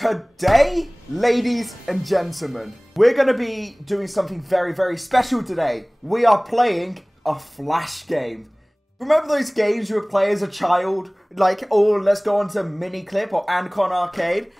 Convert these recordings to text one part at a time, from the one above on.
Today, ladies and gentlemen, we're going to be doing something very, very special today. We are playing a Flash game. Remember those games you would play as a child? Like, oh, let's go on to Miniclip or Ancon Arcade?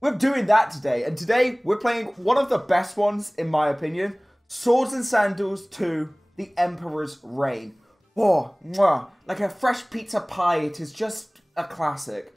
We're doing that today. And today, we're playing one of the best ones, in my opinion. Swords and Sandals 2, The Emperor's Reign. Oh, mwah, like a fresh pizza pie, it is just a classic.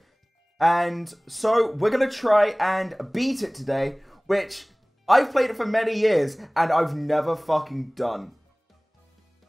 And so we're going to try and beat it today, which I've played it for many years and I've never fucking done.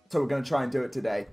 So we're going to try and do it today.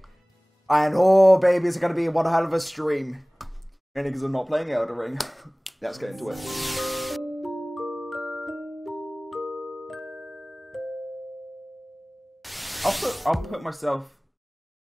And oh, baby, it's going to be one hell of a stream. Mainly because I'm not playing Elden Ring. Let's get into it. I'll put, I'll put myself...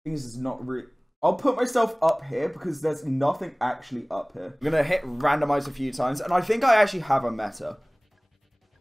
This is not really... I'll put myself up here because there's nothing actually up here. I'm gonna hit randomize a few times, and I think I actually have a meta.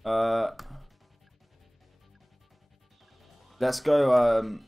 Uh, let's go. Um,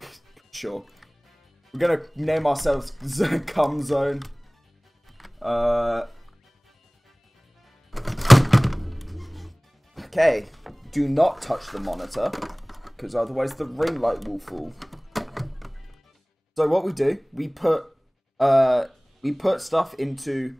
sure. We're gonna name ourselves Come Zone. Uh, okay. Do not touch the monitor, because otherwise the ring light will fall. So what we do, we put uh we put stuff into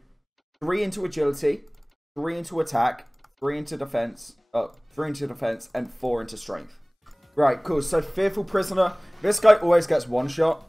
three into agility, three into attack, three into defense, uh, three into defense, and four into strength. Right, cool. So fearful prisoner. This guy always gets one shot.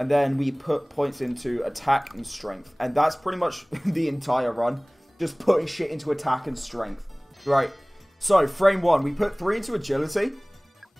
And then we put points into attack and strength. And that's pretty much the entire run. Just putting shit into attack and strength. Right. So, frame one. We put three into agility.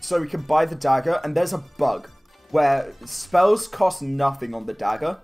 So we can buy the dagger. And there's a bug where spells cost nothing on the dagger.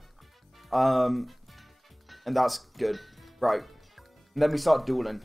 Um, and that's good. Right. And then we start dueling.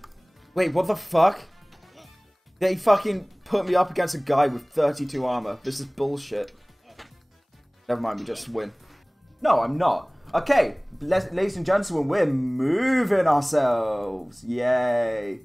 Wait, what the fuck? They fucking put me up against a guy with 32 armor. This is bullshit. Never mind, we just win. No, I'm not. Okay, ladies and gentlemen, we're moving ourselves. Yay.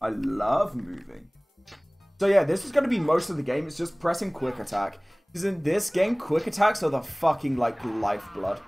I love moving. So yeah, this is going to be most of the game. It's just pressing quick attack. Because in this game, quick attacks are the fucking, like, lifeblood.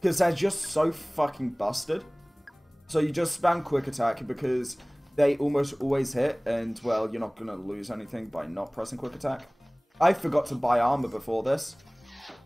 Because they're just so fucking busted. So you just spam quick attack because they almost always hit. And, well, you're not going to lose anything by not pressing quick attack. I forgot to buy armor before this.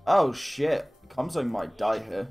Oh, shit. Comzone might die here.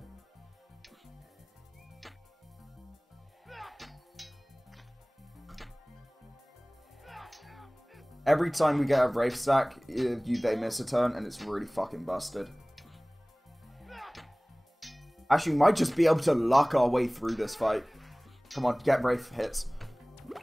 Every time we get a Wraith stack, you, they miss a turn, and it's really fucking busted. Actually, might just be able to luck our way through this fight. Come on, get Wraith hits.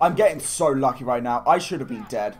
I'm getting so lucky right now. I should have been dead.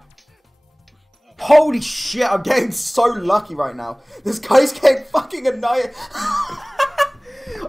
Holy shit, I'm getting so lucky right now. This guy's getting fucking annihilated.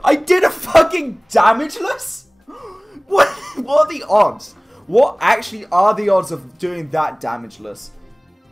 I did a fucking damageless? What, what are the odds? What actually are the odds of doing that damageless?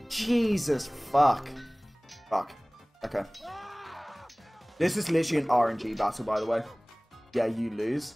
Jesus fuck. Fuck. Okay. This is literally an RNG battle, by the way. Yeah, you lose.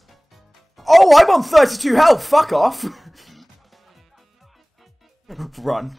Oh, I'm on 32 health. Fuck off. Run.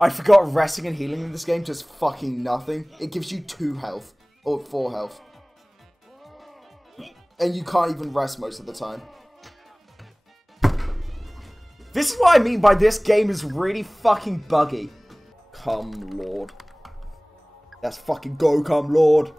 I forgot resting and healing in this game does fucking nothing. It gives you 2 health. Or 4 health. And you can't even rest most of the time. This is what I mean by this game is really fucking buggy. Come, Lord. Let's fucking go, come, Lord.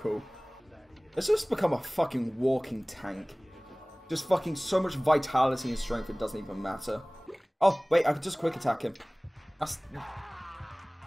cool. Let's just become a fucking walking tank. Just fucking so much vitality and strength it doesn't even matter. Oh, wait, I could just quick attack him. That's...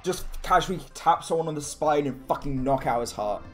Just casually tap someone on the spine and fucking knock out his heart.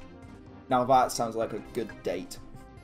Now that sounds like a good date.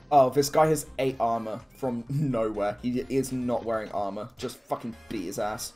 Oh, this guy has 8 armor from nowhere. He is not wearing armor. Just fucking beat his ass.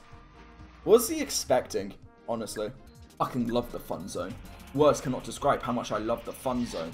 What was he expecting, honestly? Fucking love the fun zone. Words cannot describe how much I love the fun zone.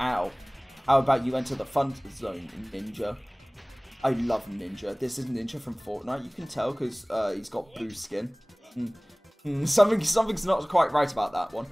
Ow. How about you enter the fun zone, Ninja? I love Ninja. This is Ninja from Fortnite. You can tell because uh, he's got blue skin. Mm. Mm, something, something's not quite right about that one.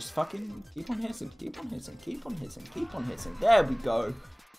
Just fucking keep on hitting, keep on hitting, keep on hitting, keep on hitting. There we go.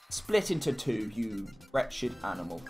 Split into two, you wretched animal.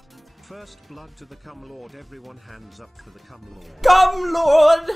First blood to the Cum Lord. Everyone hands up for the Cum Lord. Cum Lord!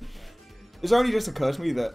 it's only just occurred to me that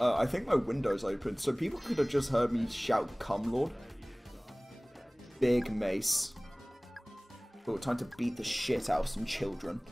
Uh, I think my window's open, so people could have just heard me shout, "Come, Lord!" Big mace. Oh, time to beat the shit out of some children.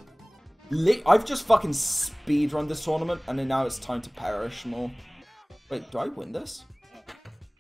I've just fucking speedrun this tournament, and then now it's time to perish more. Wait, do I win this?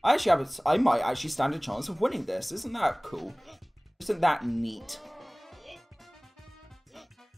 I actually have a, I might actually stand a chance of winning this. Isn't that cool? Isn't that neat?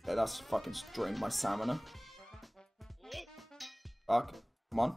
Okay, that's fucking drained my stamina. Fuck. Come on.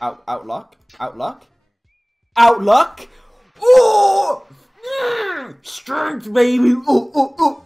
Out, out luck. Out luck. Out luck. Oh! Strength, baby. Oh, oh, oh.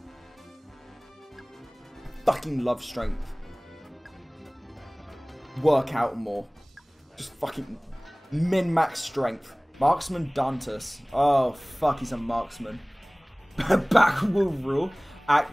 Fucking love strength. Work out more. Just fucking min-max strength. Marksman Dantus. Oh, fuck, he's a marksman. back wall rule. Act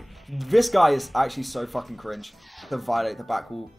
this guy is actually so fucking cringe to violate the back wall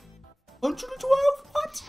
112? What?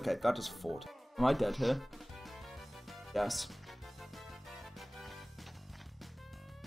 Okay, that just fought. Am I dead here? Yes.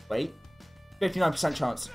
Wait. 59% chance.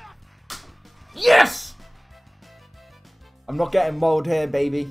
Yes! I'm not getting mauled here, baby.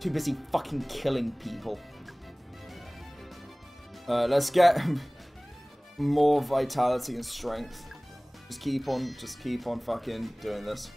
Too busy fucking killing people. Uh, let's get more vitality and strength. Just keep on, just keep on fucking doing this.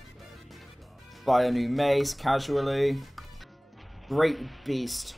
Buy a new mace casually. Great beast.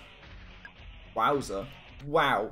Wowzer. Wow.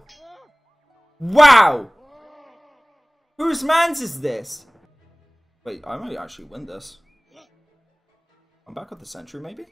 Wow! Whose man's is this? Wait, I might actually win this. I'm back at the century, maybe?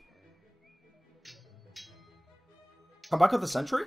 Come back of the century?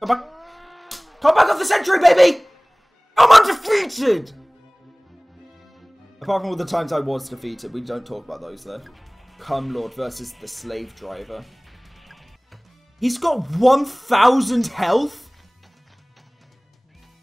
Come back. Come back of the century, baby! I'm undefeated! Apart from all the times I was defeated, we don't talk about those though. Come Lord versus the slave driver. He's got 1,000 health?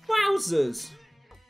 Wowzers!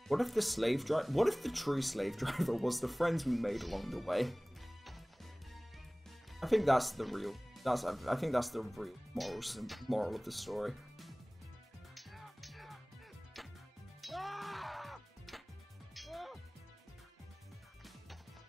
What if the slave driver, what if the true slave driver was the friends we made along the way? I think that's the real, that's, I think that's the real moral, moral of the story.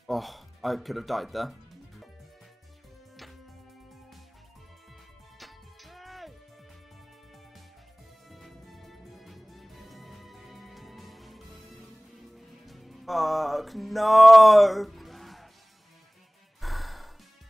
Oh, I could have died there. Fuck, no!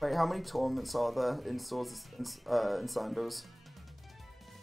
Wait, how many tournaments are there in Swords and, uh, in Sandals?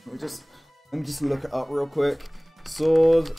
Let me just, let me just look it up real quick. Sword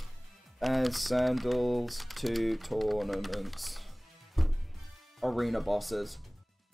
and Sandals 2 tournaments. Arena bosses.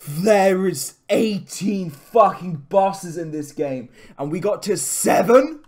There is 18 fucking bosses in this game, and we got to 7?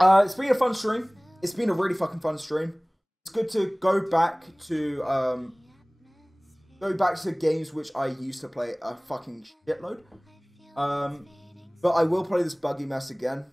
Uh, it's been a fun stream. It's been a really fucking fun stream. It's good to go back to um, go back to games which I used to play a fucking shitload. Um, but I will play this buggy mess again.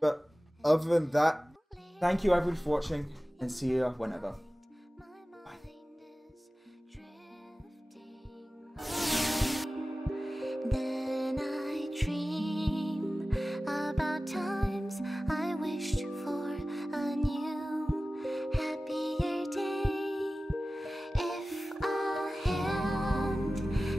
But other than that, thank you everyone for watching and see you whenever.